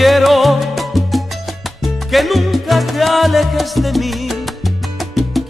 Quiero que nunca te alejes de mí.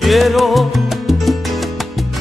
Quiero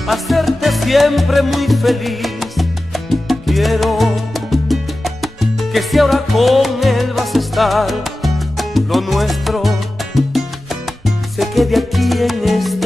hacerte siempre muy feliz. Quiero que si ahora con él vas a estar, lo nuestro se quede aquí en este.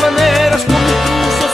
Maneras con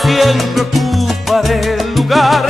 siempre ocuparé el lugar.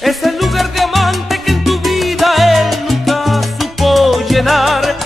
Es el lugar de amante que en tu vida él nunca supo llenar,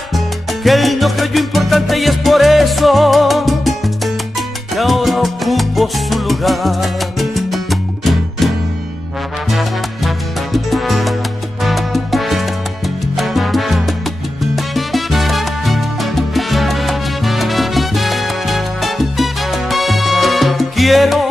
que él no creyó importante y es por eso que ahora ocupo su lugar. Quiero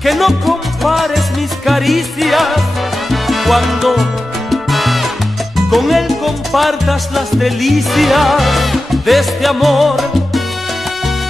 que no compares mis caricias cuando con él compartas las delicias de este amor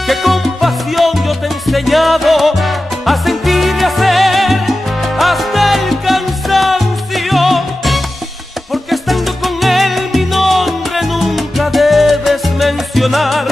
que con pasión yo te he enseñado a sentir y hacer hasta el cansancio. Porque estando con él mi nombre nunca debes mencionar,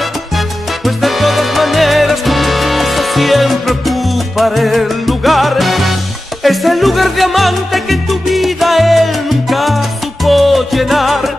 Es el lugar de amante que en tu vida él nunca supo llenar,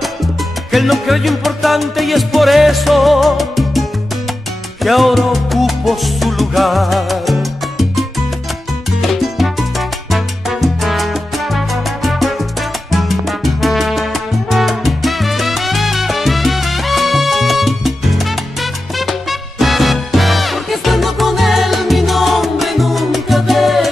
que él no creyó importante y es por eso que ahora ocupo su lugar.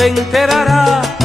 Se enterará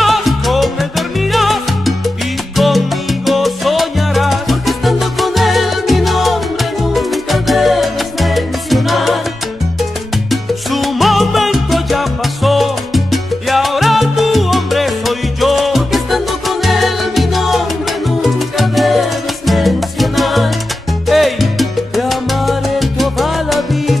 vida.